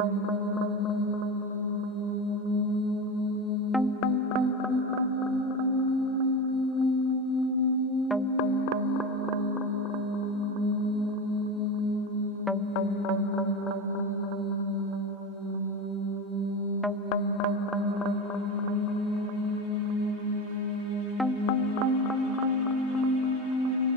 Guys,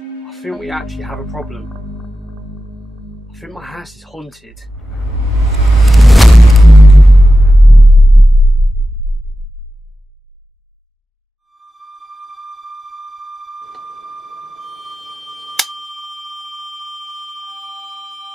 I think we actually have a problem. I think my house is haunted.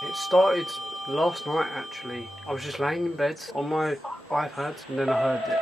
It started last night actually. I was just laying in bed on my iPad and then I heard it.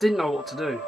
Didn't know what to do.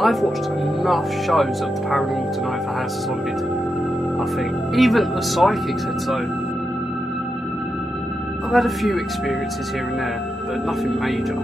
I've watched enough shows of the paranormal to know if a house is haunted. I think. Even the psychic said so. I've had a few experiences here and there, but nothing major.